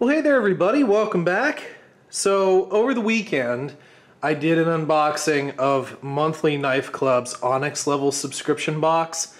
Well, hey there, everybody. Welcome back. So, over the weekend, I did an unboxing of Monthly Knife Club's Onyx Level subscription box.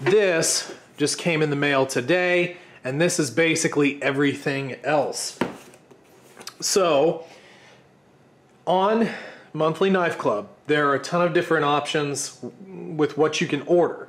This just came in the mail today, and this is basically everything else. So, on Monthly Knife Club, there are a ton of different options with what you can order.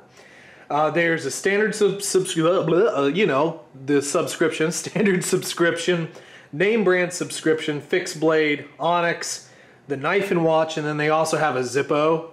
Uh, there's a standard sub, sub uh, you know, the subscription, standard subscription, name brand subscription, fixed blade, Onyx, the knife and watch, and then they also have a Zippo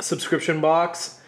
subscription box.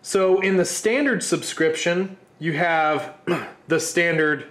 So in the standard subscription, you have the standard,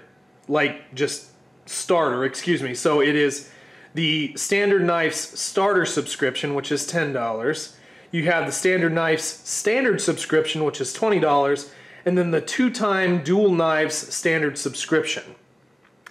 like just starter, excuse me. So it is the Standard Knives starter subscription, which is $10 you have the Standard Knives standard subscription, which is $20, and then the two-time Dual Knives standard subscription.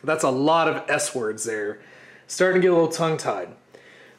That's a lot of S words there. Starting to get a little tongue-tied.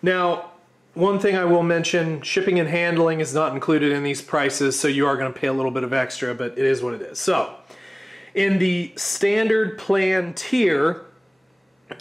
Now, one thing I will mention, shipping and handling is not included in these prices, so you are going to pay a little bit of extra, but it is what it is. So, in the standard plan tier,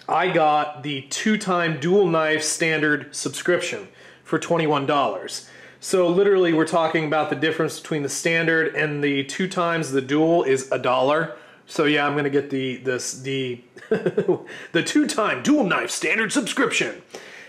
I got the two-time dual knife standard subscription for $21. So literally we're talking about the difference between the standard and the two times the dual is a dollar. So yeah, I'm gonna get the this the the two-time dual knife standard subscription.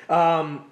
Um,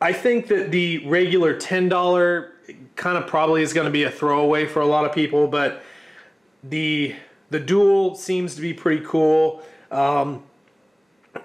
I think that the regular ten dollar kind of probably is going to be a throwaway for a lot of people, but the the dual seems to be pretty cool. Um,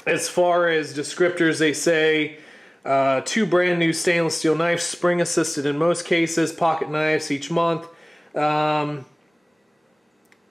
as far as descriptors, they say uh, two brand new stainless steel knives, spring assisted in most cases, pocket knives each month. Um,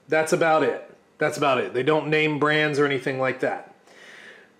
that's about it. That's about it. They don't name brands or anything like that.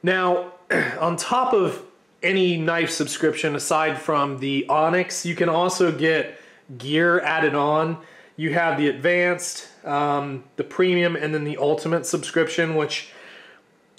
Now, on top of any knife subscription, aside from the Onyx, you can also get gear added on. You have the advanced, um, the premium, and then the ultimate subscription, which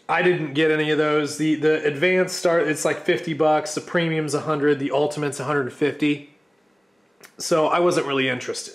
I didn't get any of those. The the advanced start it's like 50 bucks, the premium's 100, the ultimate's 150. So I wasn't really interested.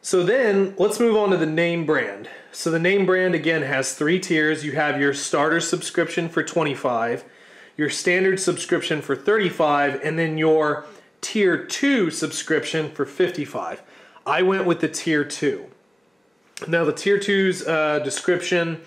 So then let's move on to the name brand. So the name brand again has three tiers. You have your starter subscription for 25, your standard subscription for 35, and then your tier 2 subscription for 55. I went with the tier 2. Now the tier 2's uh, description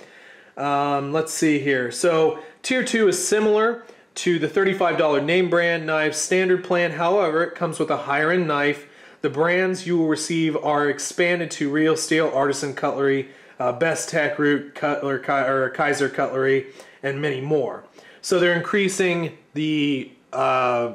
um, let's see here. So tier two is similar to the $35 name brand knife standard plan. However, it comes with a higher end knife. The brands you will receive are expanded to real steel, artisan cutlery, uh, Bestech root cutler, or Kizer cutlery, and many more. So they're increasing the uh,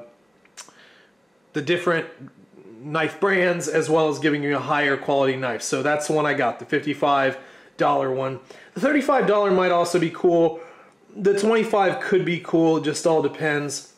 the different knife brands as well as giving you a higher quality knife. So that's the one I got, the 55 dollar one. The $35 might also be cool. The 25 could be cool, it just all depends.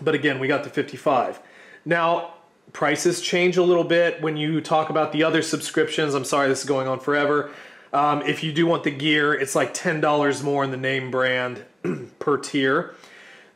But again, we got the 55. Now, prices change a little bit when you talk about the other subscriptions. I'm sorry, this is going on forever. Um, if you do want the gear, it's like $10 more in the name brand per tier.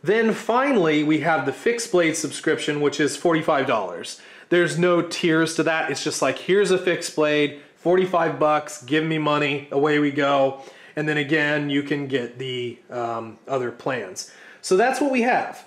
Then finally, we have the fixed blade subscription, which is $45. There's no tiers to that. It's just like, here's a fixed blade, 45 bucks, give me money, away we go. And then again, you can get the um, other plans. So that's what we have.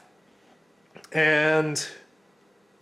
And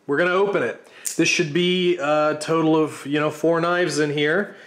we're gonna open it. This should be a total of, you know, four knives in here.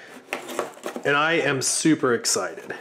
And I am super excited.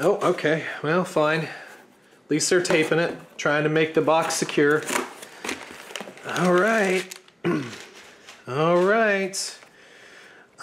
Oh, okay, well, fine. At least they're taping it, trying to make the box secure. All right. All right.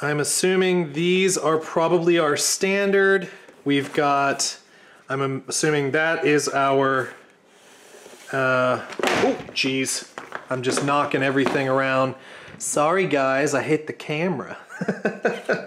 I'm assuming these are probably our standard. We've got, I'm assuming that is our, uh, oh, geez. I'm just knocking everything around. Sorry guys, I hit the camera.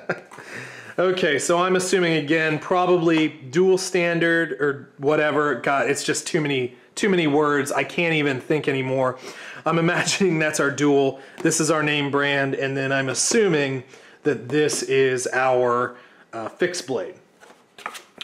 okay, so I'm assuming again, probably dual standard or whatever. God, it's just too many, too many words. I can't even think anymore. I'm imagining that's our dual. This is our name brand, and then I'm assuming that this is our uh, fixed blade.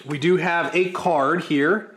We do have a card here,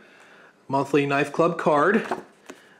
monthly knife club card,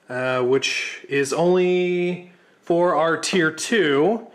uh, which is only for our tier two.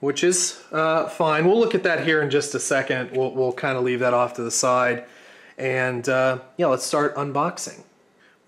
which is uh, fine. We'll look at that here in just a second. We'll, we'll kind of leave that off to the side. And uh, yeah, let's start unboxing.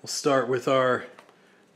We'll start with our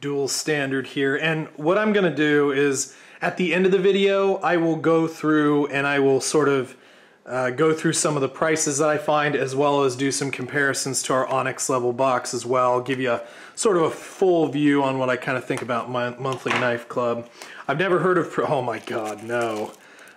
dual standard here. And what I'm gonna do is at the end of the video, I will go through and I will sort of uh, go through some of the prices that I find as well as do some comparisons to our Onyx level box as well. give you a sort of a full view on what I kind of think about my monthly knife club. I've never heard of, oh my god, no.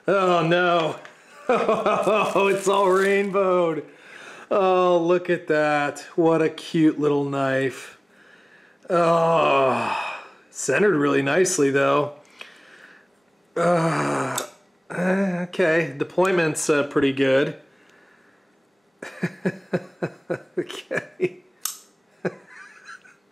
Oh no. Oh, it's all rainbowed. Oh, look at that. What a cute little knife. Oh, centered really nicely though. Uh, okay, deployment's uh, pretty good. okay.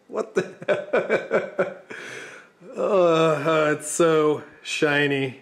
what the? oh, it's so shiny.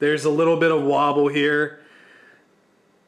There's a little bit of wobble here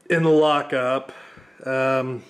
in the lockup. Um,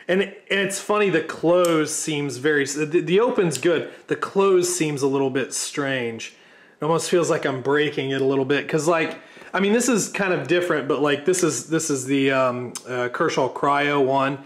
and, and it's funny the close seems very the, the open's good. The close seems a little bit strange. It almost feels like i'm breaking it a little bit. Because like i mean this is kind of different but like this is this is the um, uh, kershaw cryo one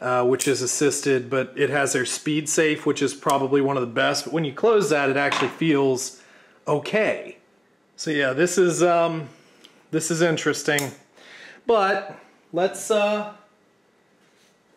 uh, which is assisted but it has their speed safe which is probably one of the best. But when you close that it actually feels okay. So yeah this is um this is interesting. But let's uh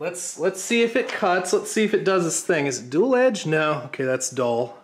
Let's let's see if it cuts. Let's see if it does this thing. Is it dual edge? No. Okay, that's dull.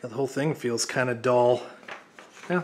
God, the whole thing feels kind of dull. Yeah.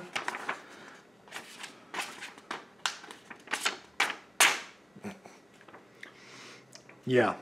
Yeah.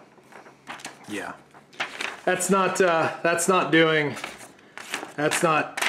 Yeah. That's not uh, that's not doing that's not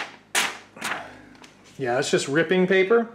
yeah, that's just ripping paper.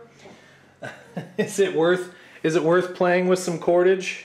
is it worth is it worth playing with some cordage?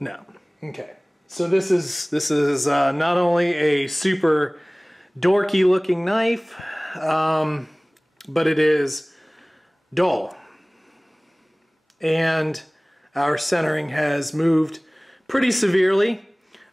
No. Okay. So this is this is uh, not only a super dorky looking knife, um, but it is dull. And our centering has moved pretty severely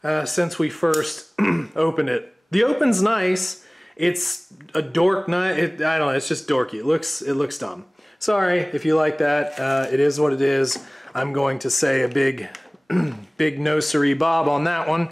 uh, since we first opened it. The open's nice. It's a dork knife. It, I don't know. It's just dorky. It looks it looks dumb. Sorry if you like that. Uh, it is what it is. I'm going to say a big big no bob on that one.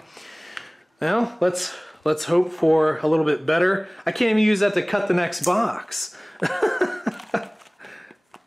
Now, let's let's hope for a little bit better. I can't even use that to cut the next box.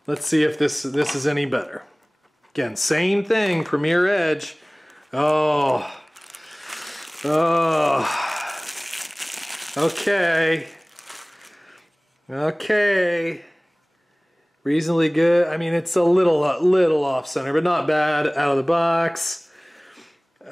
let's see if this this is any better. Again, same thing, Premier Edge. Oh. Oh. Okay. Okay reasonably good. I mean, it's a little, a little off center, but not bad out of the box.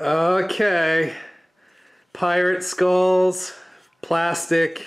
Okay. Pirate skulls, plastic.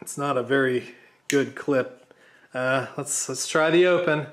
It's not a very good clip. Uh, let's let's try the open.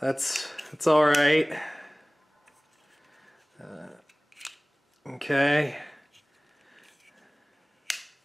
That's that's all right. Uh, okay.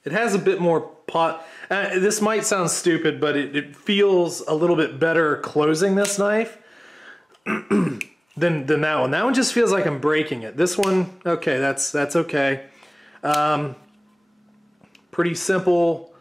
It has a bit more pot. Uh, this might sound stupid, but it, it, feels a little bit better closing this knife than, than that one. That one just feels like I'm breaking it. This one, okay, that's, that's okay. Um, pretty simple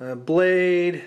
uh, blade,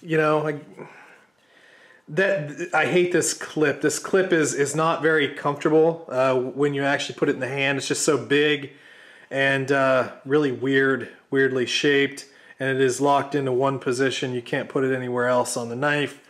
you know, I, that I hate this clip. This clip is is not very comfortable uh, when you actually put it in the hand. It's just so big and uh, really weird, weirdly shaped and it is locked into one position. You can't put it anywhere else on the knife.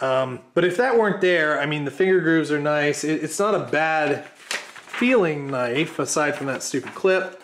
Um, but if that weren't there, I mean, the finger grooves are nice. It, it's not a bad feeling knife aside from that stupid clip.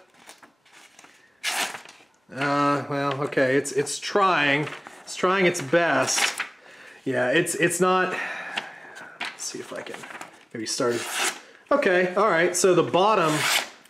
Uh, well, okay, it's it's trying. It's trying its best. Yeah, it's it's not. Let's see if I can maybe start. Okay, all right. So the bottom,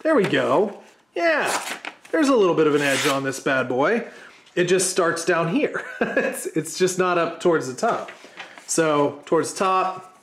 there we go. Yeah, there's a little bit of an edge on this bad boy it just starts down here. it's, it's just not up towards the top. So towards the top,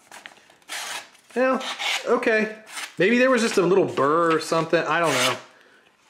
yeah, okay. Maybe there was just a little burr or something. I don't know.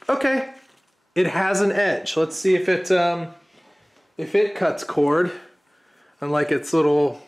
Okay, it has an edge. Let's see if it um, if it cuts cord, unlike its little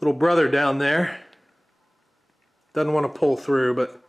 little brother down there. Doesn't want to pull through, but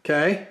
okay.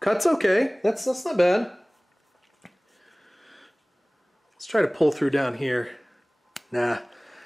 Cut's okay. That's that's not bad. Let's try to pull through down here. Nah.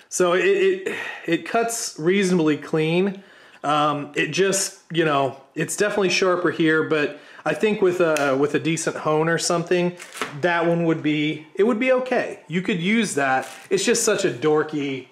So it it, it cuts reasonably clean. Um, it just you know it's definitely sharper here, but I think with a with a decent hone or something, that one would be it would be okay. You could use that. It's just such a dorky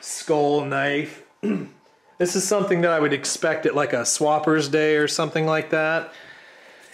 skull knife. this is something that I would expect at like a swapper's day or something like that.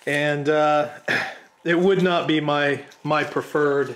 And uh, it would not be my my preferred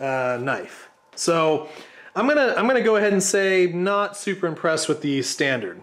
uh, knife. So I'm gonna I'm gonna go ahead and say not super impressed with the standard.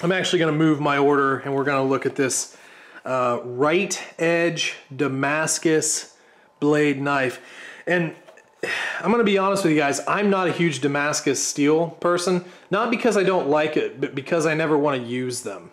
I'm actually gonna move my order and we're gonna look at this uh, Rite Edge Damascus blade knife. And I'm gonna be honest with you guys, I'm not a huge Damascus steel person, not because I don't like it, but because I never wanna use them.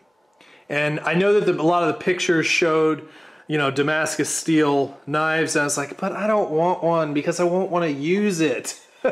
And I know that the, a lot of the pictures showed, you know, Damascus steel knives, and I was like, but I don't want one because I won't wanna use it.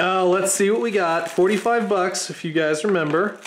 uh, let's see what we got. 45 bucks, if you guys remember.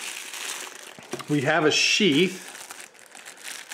We have a sheath,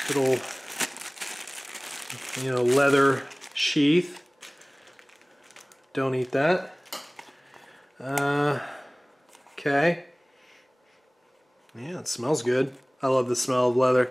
little, you know, leather sheath. Don't eat that. Uh, okay. Yeah, it smells good. I love the smell of leather.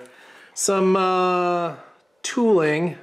Some uh, tooling,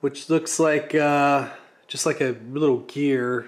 which looks like uh, just like a little gear.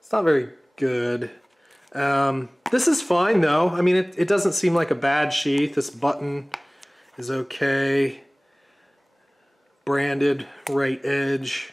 It's not very good. Um, this is fine though. I mean, it, it doesn't seem like a bad sheath. This button is okay. Branded Rite Edge.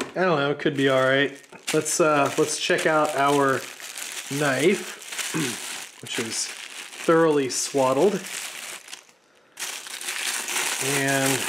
I don't know, it could be all right. Let's, uh, let's check out our knife, which is thoroughly swaddled. And,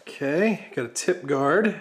okay, got a tip guard.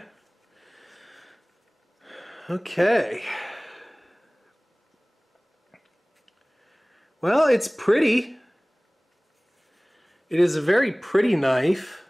Okay. Well, it's pretty. It is a very pretty knife.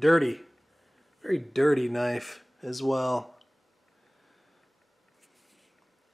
dirty, very dirty knife as well.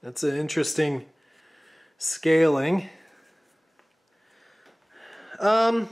That's an interesting scaling. Um,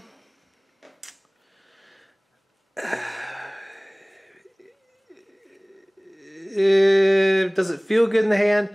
it, does it feel good in the hand?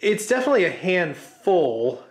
It's definitely a handful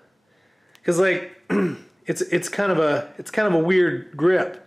because like it's it's kind of a it's kind of a weird grip.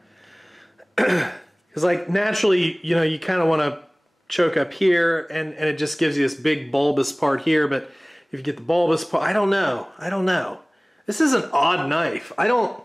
Because like naturally, you know, you kind of want to choke up here and, and it just gives you this big bulbous part here. But if you get the bulbous part, I don't know. I don't know. This is an odd knife. I don't,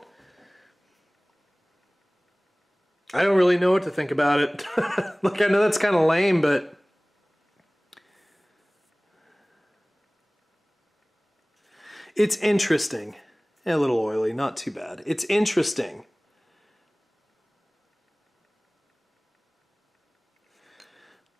I don't really know what to think about it. like I know that's kind of lame, but it's interesting. A little oily, not too bad. It's interesting.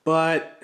But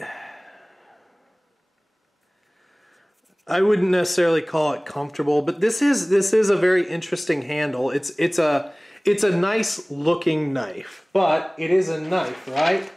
I wouldn't necessarily call it comfortable, but this is this is a very interesting handle. It's it's a it's a nice looking knife, but it is a knife, right?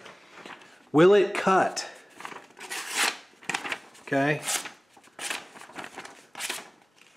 Will it cut? Okay.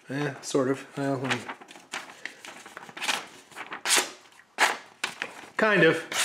Yeah, sort of. Well, hmm. kind of.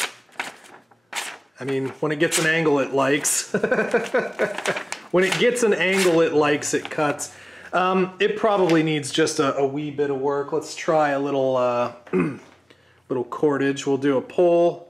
I mean, when it gets an angle it likes. when it gets an angle it likes, it cuts. Um, it probably needs just a, a, wee bit of work. Let's try a little uh, little cordage. We'll do a pull,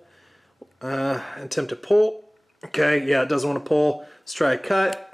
uh, attempt to pull. Okay, yeah, it doesn't want to pull. Let's try a cut.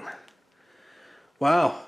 Wow,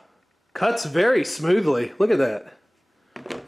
cuts very smoothly. Look at that.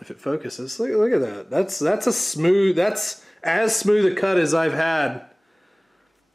If it focuses, look, look at that. That's that's a smooth. That's as smooth a cut as I've had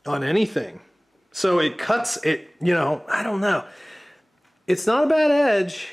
on anything. So it cuts it, you know, I don't know. It's not a bad edge,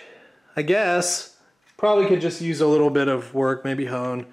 I guess. Probably could just use a little bit of work, maybe hone.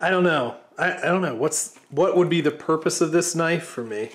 I don't know. I, I don't know. What's what would be the purpose of this knife for me?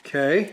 Okay.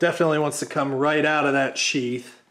Definitely wants to come right out of that sheath.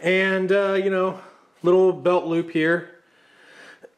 And, uh, you know, little belt loop here.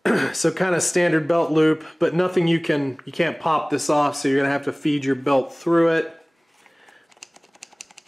so kind of standard belt loop, but nothing you can, you can't pop this off, so you're gonna have to feed your belt through it.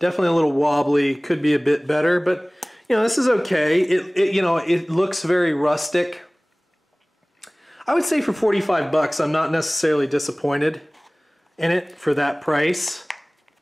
Definitely a little wobbly, could be a bit better, but you know, this is okay. It, it you know, it looks very rustic. I would say for 45 bucks, I'm not necessarily disappointed in it for that price.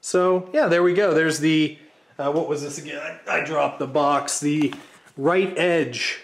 So yeah, there we go. There's the, uh, what was this again? I, I dropped the box. The Rite Edge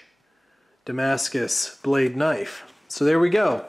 Damascus blade knife. So there we go.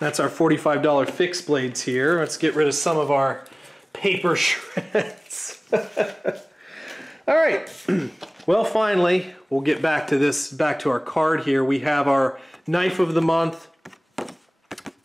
That's our $45 fixed blades here. Let's get rid of some of our paper shreds. All right. well, finally, we'll get back to this, back to our card here. We have our knife of the month.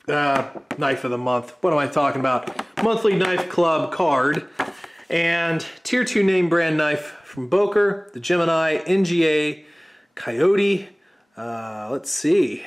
Uh, knife of the month. What am I talking about? Monthly Knife Club card. And tier 2 name brand knife from Boker, the Gemini, NGA, Coyote. Uh, let's see.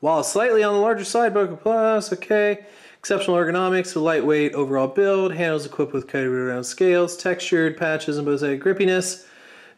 While slightly on the larger side, Boker Plus, okay. Exceptional ergonomics, a lightweight overall build, handles equipped with coated round scales, textured patches and mosaic grippiness.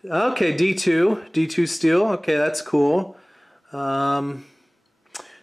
Okay, D2, D2 steel, okay, that's cool. Um,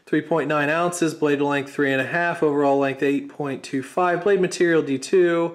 3.9 ounces, blade length 3.5, overall length 8.25, blade material D2,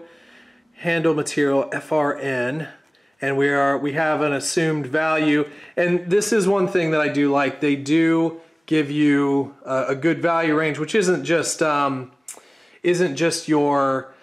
handle material FRN, and we are we have an assumed value. And this is one thing that I do like. They do give you a, a good value range, which isn't just um, isn't just your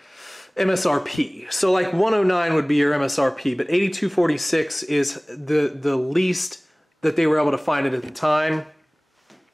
MSRP. So like 109 would be your MSRP, but 8246 is the the least that they were able to find it at the time.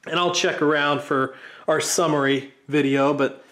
And I'll check around for our summary video, but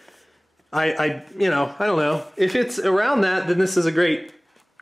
I, I, you know, I don't know. If it's around that, then this is a great,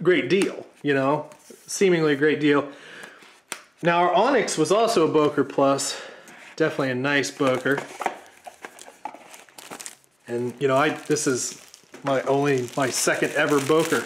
great deal, you know, seemingly a great deal. Now our Onyx was also a Boker Plus, definitely a nice Boker. And you know, I this is my only, my second ever Boker.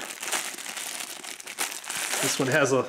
This one has a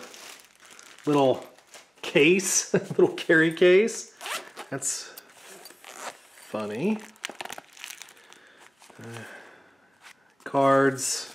little case, little carry case. That's funny. Uh, cards,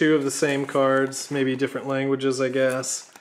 two of the same cards, maybe different languages, I guess.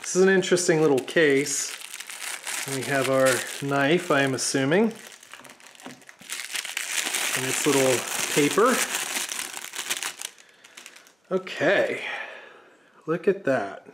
This is an interesting little case. We have our knife, I am assuming. And its little paper. Okay, look at that.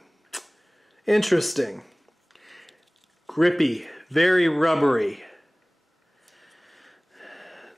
Interesting. Grippy, very rubbery.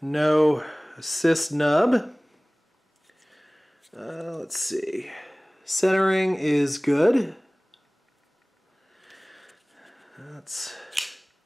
No assist nub. Uh, let's see. Centering is good. That's,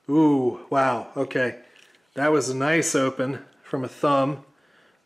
ooh, wow, okay. That was a nice open from a thumb,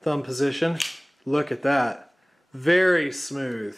thumb position. Look at that. Very smooth.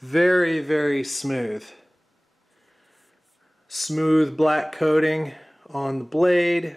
Very, very smooth smooth black coating on the blade.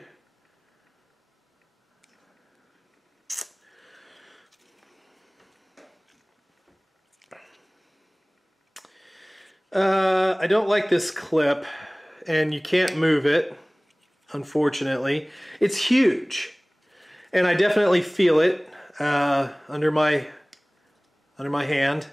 Uh, I don't like this clip and you can't move it, unfortunately. It's huge and I definitely feel it uh, under my under my hand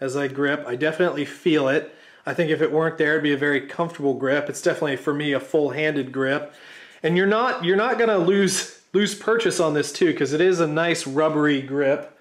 as I grip. I definitely feel it. I think if it weren't there, it'd be a very comfortable grip. It's definitely for me a full-handed grip, and you're not you're not gonna lose lose purchase on this too because it is a nice rubbery grip.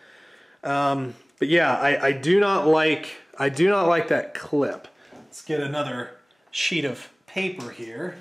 Um, but yeah, I, I do not like I do not like that clip. Let's get another sheet of paper here,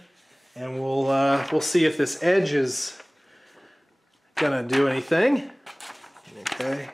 and we'll uh, we'll see if this edge is gonna do anything. Okay.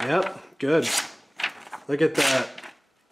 Yep, good. Look at that.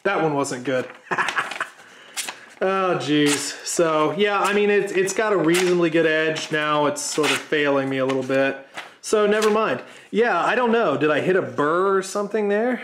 That one wasn't good. oh, geez. So, yeah, I mean, it's, it's got a reasonably good edge. Now it's sort of failing me a little bit. So, never mind. Yeah, I don't know. Did I hit a burr or something there?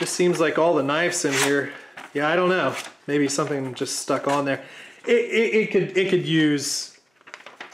Just seems like all the knives in here. Yeah, I don't know. Maybe something just stuck on there. It, it, it could it could use.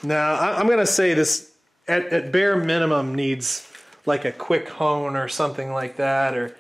Now I'm gonna say this at, at bare minimum needs like a quick hone or something like that, or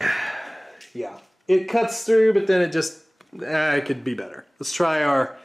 yeah, it cuts through, but then it just, eh, it could be better. Let's try our,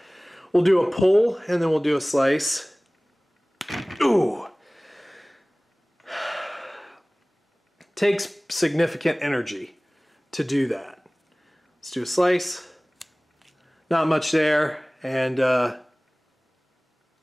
we'll do a pull and then we'll do a slice. Ooh. Takes significant energy. to do that. Let's do a slice. Not much there, and uh,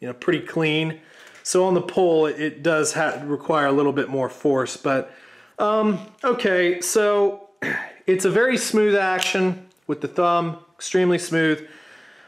you know, pretty clean. So on the pull, it does require a little bit more force, but um, okay, so it's a very smooth action with the thumb, extremely smooth.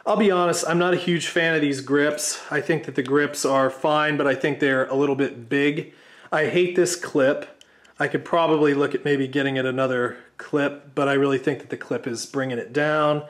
I'll be honest, I'm not a huge fan of these grips. I think that the grips are fine, but I think they're a little bit big. I hate this clip. I could probably look at maybe getting it another clip, but I really think that the clip is bringing it down.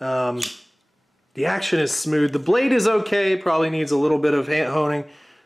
Um, the action is smooth. The blade is okay, probably needs a little bit of honing.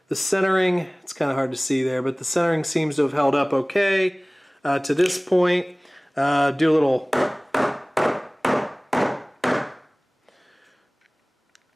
The centering, it's kind of hard to see there, but the centering seems to have held up okay uh, to this point. Uh, do a little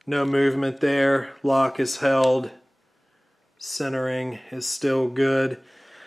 no movement there. Lock is held. Centering is still good.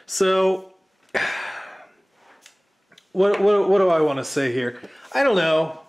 So, what, what, what do I want to say here? I don't know.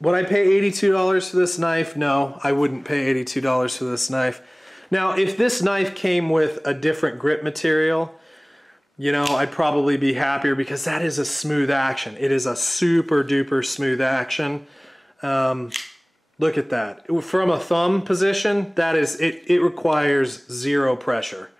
Would I pay $82 for this knife? No, I wouldn't pay $82 for this knife. Now, if this knife came with a different grip material, you know, I'd probably be happier because that is a smooth action. It is a super duper smooth action. Um, look at that. From a thumb position, that is, it, it requires zero pressure,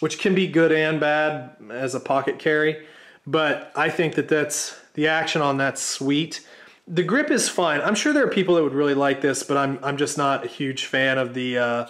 which can be good and bad as a pocket carry. But I think that that's, the action on that sweet. The grip is fine. I'm sure there are people that would really like this, but I'm I'm just not a huge fan of the uh,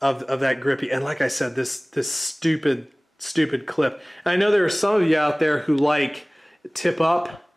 of of that grippy. And like I said, this this stupid stupid clip. And I know there are some of you out there who like tip up,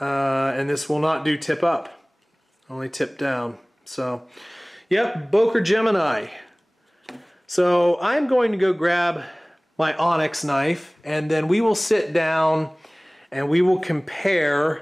uh, and this will not do tip up, only tip down. So, yep, Boker Gemini. So I'm going to go grab my Onyx knife, and then we will sit down and we will compare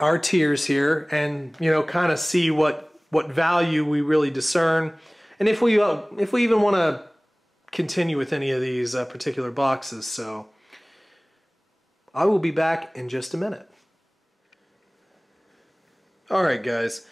our tiers here and you know kind of see what what value we really discern. And if we uh, if we even want to continue with any of these uh, particular boxes so I will be back in just a minute. All right guys.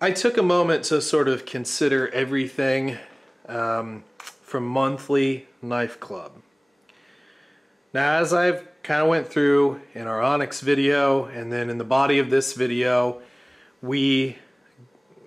I took a moment to sort of consider everything um, from monthly knife club. Now as I've kind of went through in our Onyx video and then in the body of this video we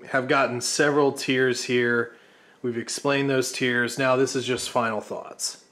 have gotten several tiers here. We've explained those tiers now this is just final thoughts.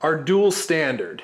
Our dual standard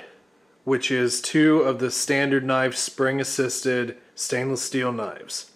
which is two of the standard knife spring assisted stainless steel knives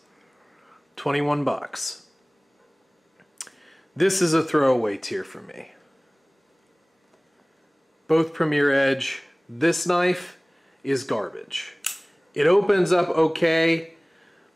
21 bucks this is a throwaway tier for me both Premier Edge. This knife is garbage. It opens up okay,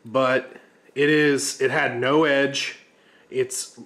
but it is it had no edge. Its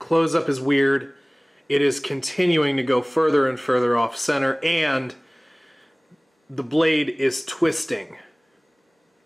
close up is weird. It is continuing to go further and further off center and the blade is twisting.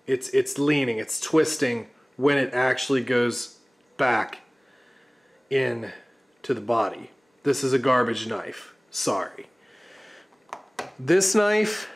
It's it's leaning, it's twisting when it actually goes back in to the body. This is a garbage knife. Sorry. This knife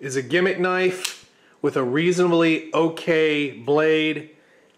is a gimmick knife with a reasonably okay blade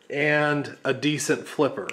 and a decent flipper.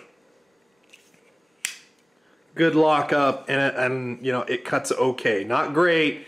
Good lockup and, and you know it cuts okay. Not great,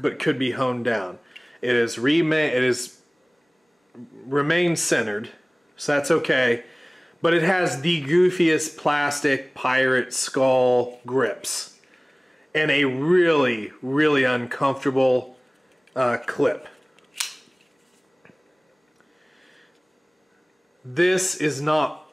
but could be honed down. It is remain it is remain centered, so that's okay. But it has the goofiest plastic pirate skull grips and a really, really uncomfortable uh, clip. This is not,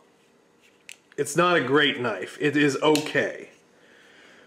it's not a great knife. It is okay.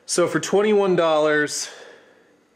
So for $21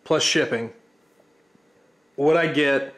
plus shipping, would I get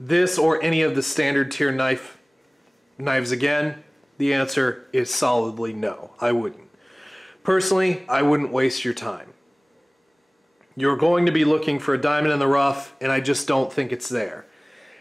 this or any of the standard tier knife knives again? The answer is solidly no, I wouldn't. Personally, I wouldn't waste your time. You're going to be looking for a diamond in the rough, and I just don't think it's there.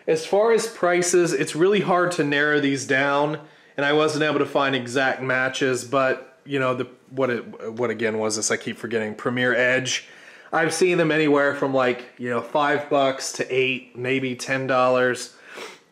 As far as prices, it's really hard to narrow these down, and I wasn't able to find exact matches, but you know, the what it what again was this? I keep forgetting. Premier Edge. I've seen them anywhere from like, you know, five bucks to eight, maybe ten dollars,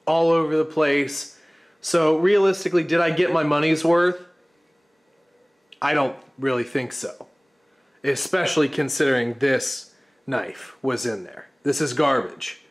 all over the place. So realistically, did I get my money's worth? I don't really think so especially considering this knife was in there. This is garbage.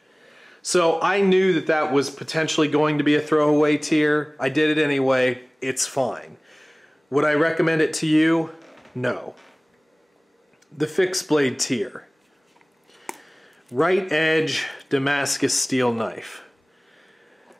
So I knew that that was potentially going to be a throwaway tier. I did it anyway. It's fine. Would I recommend it to you? No. The fixed blade tier. Rite Edge Damascus steel knife.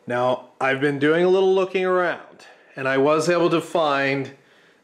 Now, I've been doing a little looking around and I was able to find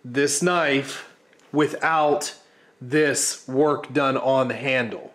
this knife without this work done on the handle.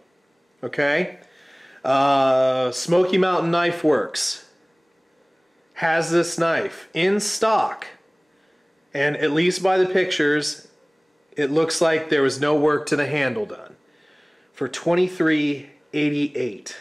Okay? Uh, Smoky Mountain Knife Works has this knife in stock. And at least by the pictures, it looks like there was no work to the handle done. For 23.88.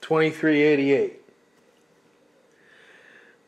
23.88.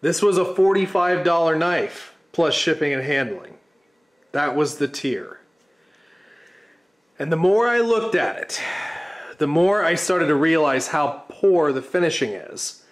This was a $45 knife plus shipping and handling. That was the tier. And the more I looked at it, the more I started to realize how poor the finishing is.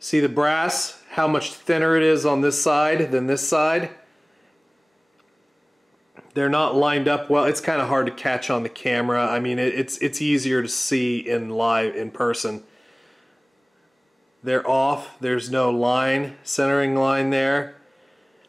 See the brass, how much thinner it is on this side than this side? They're not lined up well. It's kind of hard to catch on the camera. I mean, it, it's it's easier to see in live in person. They're off. There's no line, centering line there.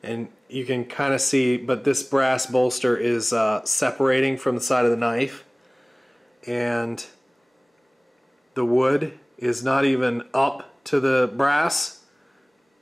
And you can kind of see, but this brass bolster is uh, separating from the side of the knife. And the wood is not even up to the brass.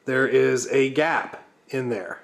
There is a gap in there.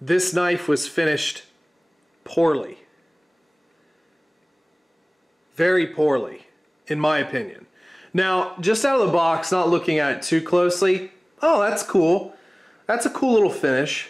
This knife was finished poorly. Very poorly, in my opinion. Now, just out of the box, not looking at it too closely, oh, that's cool. That's a cool little finish.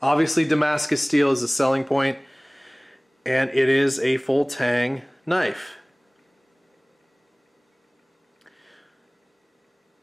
Obviously, Damascus steel is a selling point, and it is a full tang knife.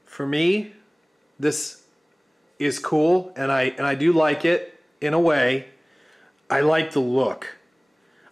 For me, this is cool, and I and I do like it in a way. I like the look.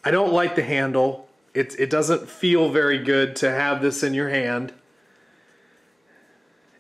I don't like the handle. It, it doesn't feel very good to have this in your hand.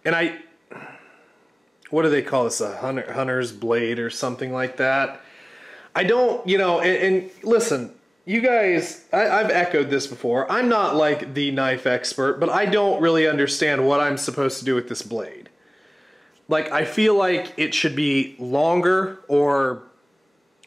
And I, what do they call this? A hunter, hunter's blade or something like that. I don't, you know, and, and listen, you guys, I, have echoed this before. I'm not like the knife expert, but I don't really understand what I'm supposed to do with this blade. Like, I feel like it should be longer or,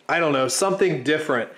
I don't know, something different.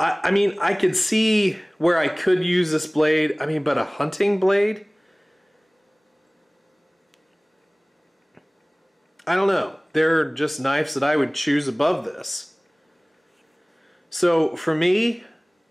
I, I mean, I could see where I could use this blade. I mean, but a hunting blade? I don't know. They're just knives that I would choose above this. So for me,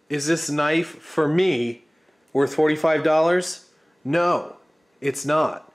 is this knife for me worth $45? No, it's not.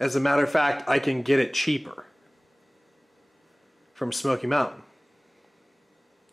As a matter of fact, I can get it cheaper from Smoky Mountain.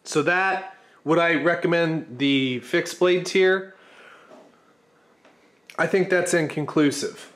So that, would I recommend the fixed blade tier? I think that's inconclusive.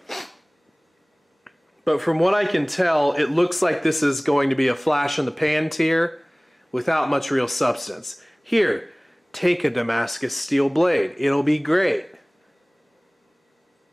But from what I can tell, it looks like this is going to be a flash in the pan tier without much real substance. Here, take a Damascus steel blade. It'll be great.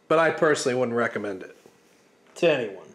But I personally wouldn't recommend it to anyone.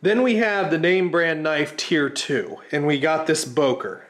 Then we have the name brand knife tier 2, and we got this Boker.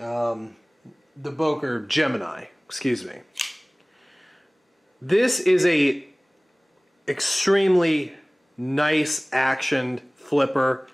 Um, the Boker Gemini, excuse me. This is a extremely nice actioned flipper.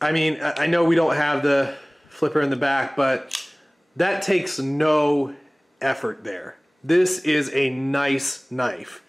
I mean, I know we don't have the flipper in the back, but that takes no effort there. This is a nice knife.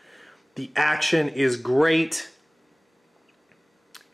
The action is great.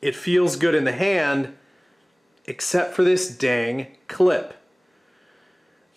It feels good in the hand, except for this dang clip.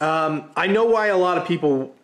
Um, I know why a lot of people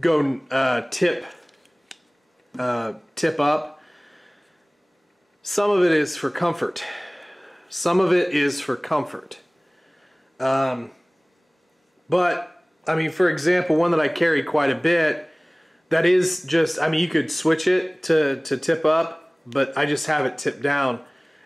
go uh, tip uh, tip up. Some of it is for comfort. Some of it is for comfort. Um, but, I mean, for example, one that I carry quite a bit, that is just, I mean, you could switch it to, to tip up, but I just have it tipped down,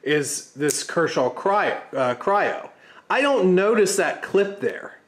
is this Kershaw Cryo. Uh, Cryo. I don't notice that clip there.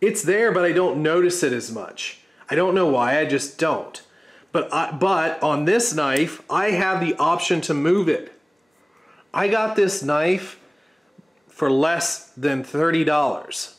It's there, but I don't notice it as much. I don't know why, I just don't. But, I, but on this knife, I have the option to move it. I got this knife for less than $30.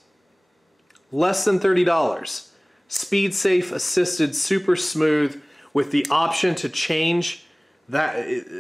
Less than $30. Speed safe assisted super smooth with the option to change that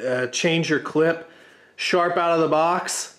uh, change your clip sharp out of the box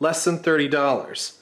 less than $30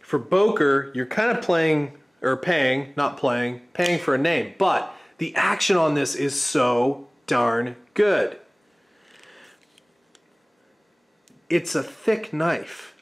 for Boker you're kind of playing or paying not playing paying for a name but the action on this is so darn good. It's a thick knife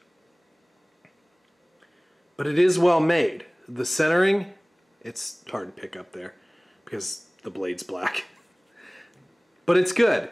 but it is well made. The centering it's hard to pick up there because the blade's black but it's good.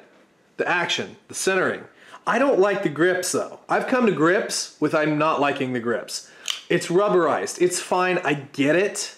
The action, the centering. I don't like the grips though. I've come to grips with I'm not liking the grips. It's rubberized. It's fine. I get it.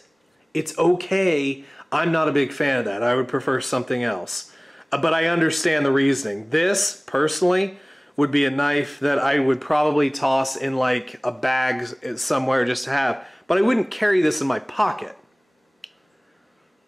It's okay. I'm not a big fan of that. I would prefer something else. Uh, but I understand the reasoning. This, personally, would be a knife that I would probably toss in like a bag somewhere just to have. But I wouldn't carry this in my pocket.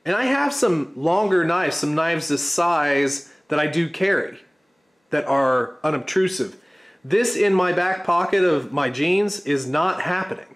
And I have some longer knives, some knives this size that I do carry that are unobtrusive. This in my back pocket of my jeans is not happening.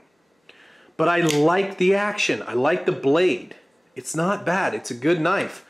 But I like the action. I like the blade. It's not bad. It's a good knife.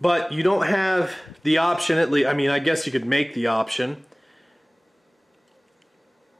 But you don't have the option at least. I mean, I guess you could make the option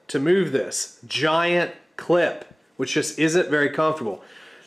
to move this giant clip, which just isn't very comfortable.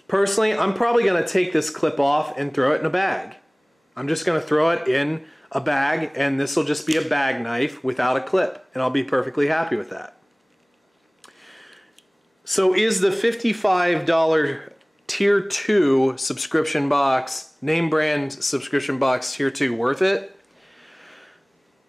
Personally, I'm probably gonna take this clip off and throw it in a bag. I'm just gonna throw it in a bag and this will just be a bag knife without a clip and I'll be perfectly happy with that. So is the $55 tier 2 subscription box, name brand subscription box tier 2 worth it?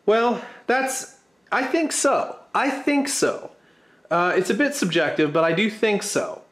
Well, that's, I think so. I think so. Uh, it's a bit subjective, but I do think so.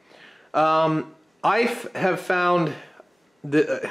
Um, I have found that uh,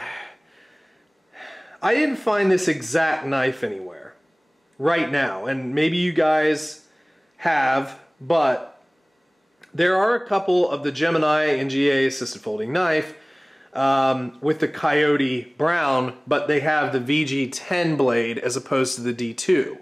I didn't find this exact knife anywhere right now, and maybe you guys have, but there are a couple of the Gemini NGA assisted folding knife um, with the Coyote Brown, but they have the VG10 blade as opposed to the D2.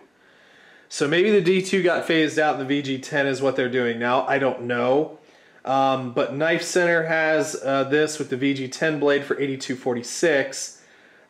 So maybe the D2 got phased out and the VG10 is what they're doing now. I don't know. Um, but Knife Center has uh, this with the VG10 blade for 8246.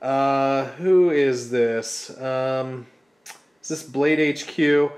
Uh, who is this? Um, is this Blade HQ?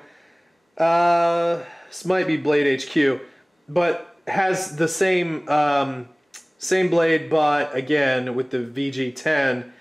Uh, this might be Blade HQ, but has the same um, same blade, but again with the VG10.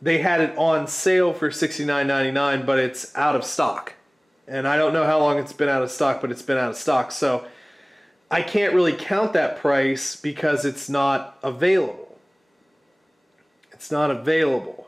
They had it on sale for $69.99, but it's out of stock. And I don't know how long it's been out of stock, but it's been out of stock. So I can't really count that price because it's not available. It's not available.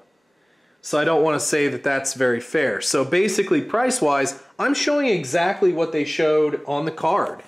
So I don't want to say that that's very fair. So basically, price-wise, I'm showing exactly what they showed on the card,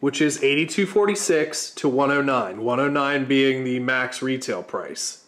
which is 82.46 to 109. 109 being the max retail price.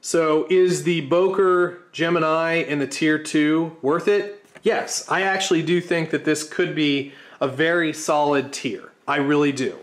So is the Boker Gemini in the tier 2 worth it? Yes, I actually do think that this could be a very solid tier. I really do.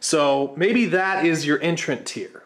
So maybe that is your entrant tier,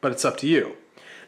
but it's up to you.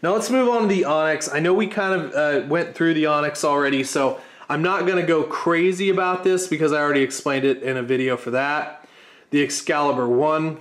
Now let's move on to the Onyx. I know we kind of uh, went through the Onyx already, so I'm not gonna go crazy about this because I already explained it in a video for that. The Excalibur 1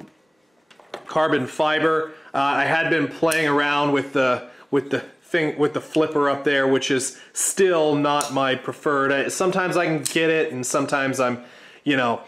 carbon fiber. Uh, I had been playing around with the with the thing with the flipper up there, which is still not my preferred. sometimes I can get it, and sometimes I'm you know,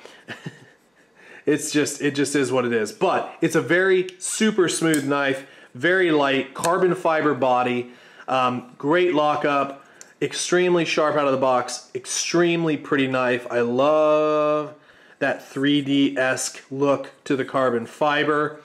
it's just, it just is what it is. But it's a very super smooth knife, very light, carbon fiber body, um, great lockup, extremely sharp out of the box, extremely pretty knife. I love that 3D-esque look to the carbon fiber.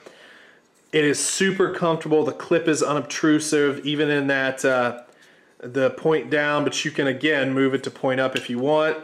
It is super comfortable. The clip is unobtrusive, even in that uh, the point down, but you can again move it to point up if you want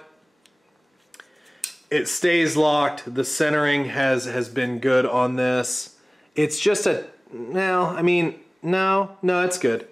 it stays locked. The centering has has been good on this. It's just a now. I mean, no, no, it's good.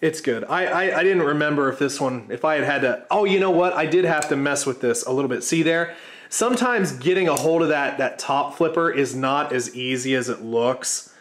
It's good. I, I I didn't remember if this one if I had had to. Oh, you know what? I did have to mess with this a little bit. See there. Sometimes getting a hold of that that top flipper is not as easy as it looks.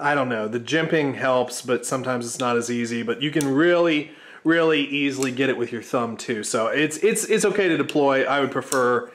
I don't know. The jimping helps, but sometimes it's not as easy. But you can really, really easily get it with your thumb too. So it's it's it's okay to deploy. I would prefer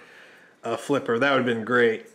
a flipper. That would have been great.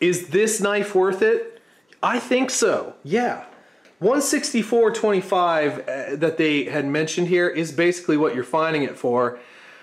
Is this knife worth it? I think so. Yeah. 164.25 uh, that they had mentioned here is basically what you're finding it for.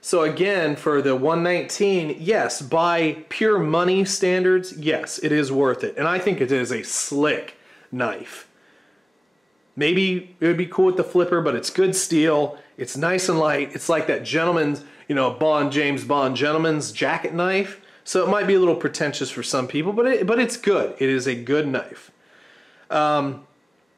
So again, for the 119, yes, by pure money standards, yes, it is worth it. And I think it is a slick knife. Maybe it would be cool with the flipper, but it's good steel. It's nice and light. It's like that gentleman's, you know, Bond, James Bond gentleman's jacket knife. So it might be a little pretentious for some people, but it, but it's good. It is a good knife. Um,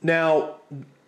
now,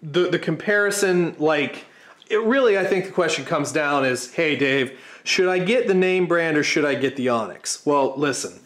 the the comparison, like, it really, I think the question comes down is, hey, Dave, should I get the name brand or should I get the Onyx? Well, listen,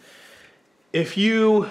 if you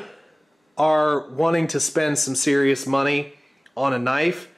are wanting to spend some serious money on a knife,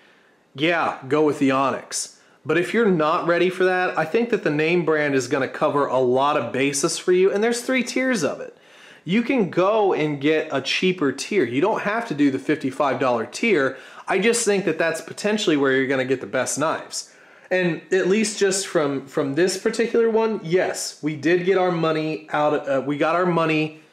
yeah, go with the Onyx. But if you're not ready for that, I think that the name brand is going to cover a lot of basis for you, and there's three tiers of it. You can go and get a cheaper tier. You don't have to do the $55 tier. I just think that that's potentially where you're going to get the best knives. And at least just from from this particular one, yes, we did get our money out. Uh, we got our money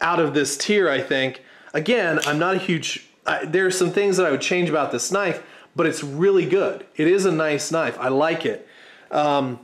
out of this tier. I think. Again, I'm not a huge. Uh, there are some things that I would change about this knife, but it's really good. It is a nice knife. I like it. Um,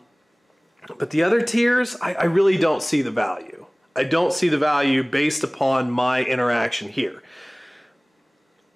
but the other tiers, I, I really don't see the value. I don't see the value based upon my interaction here.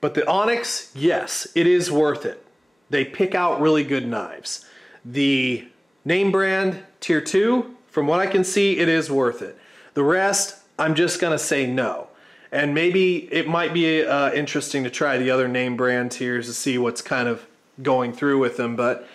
But the Onyx, yes, it is worth it. They pick out really good knives. The name brand tier 2, from what I can see, it is worth it. The rest, I'm just to say no. And maybe it might be uh, interesting to try the other name brand tiers to see what's kind of going through with them. But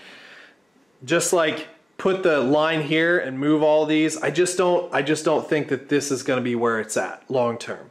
just like put the line here and move all these, I just don't, I just don't think that this is going to be where it's at long term.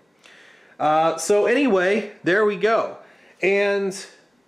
Uh, so anyway, there we go. And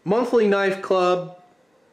monthly knife club,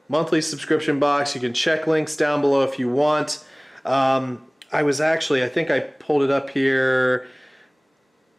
monthly subscription box. You can check links down below if you want. Um, I was actually, I think I pulled it up here.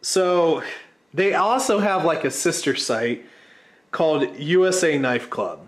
So they also have like a sister site called USA Knife Club.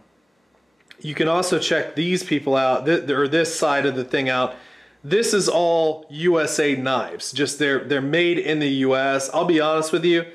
You can also check these people out, th or this side of the thing out. This is all USA knives. Just they're they're made in the US. I'll be honest with you.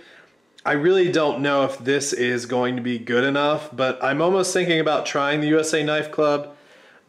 I really don't know if this is going to be good enough, but I'm almost thinking about trying the USA Knife Club.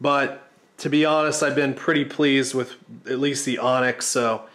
But to be honest, I've been pretty pleased with at least the Onyx. So,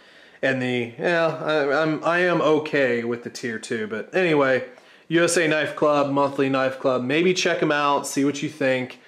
and the yeah, I, I'm I am okay with the tier two. But anyway, USA Knife Club, monthly knife club. Maybe check them out, see what you think.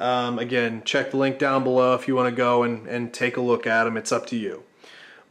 Um, again, check the link down below if you want to go and, and take a look at them. It's up to you.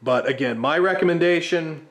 But again, my recommendation,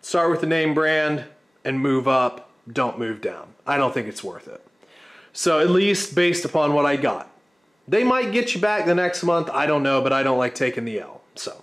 start with the name brand, and move up, don't move down. I don't think it's worth it. So at least based upon what I got. They might get you back the next month, I don't know, but I don't like taking the L. So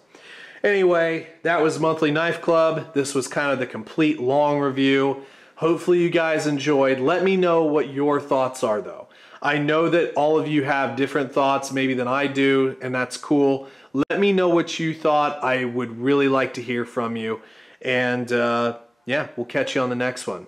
anyway, that was Monthly Knife Club. This was kind of the complete long review. Hopefully you guys enjoyed. Let me know what your thoughts are though. I know that all of you have different thoughts maybe than I do, and that's cool. Let me know what you thought. I would really like to hear from you. And uh, yeah, we'll catch you on the next one.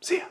See ya.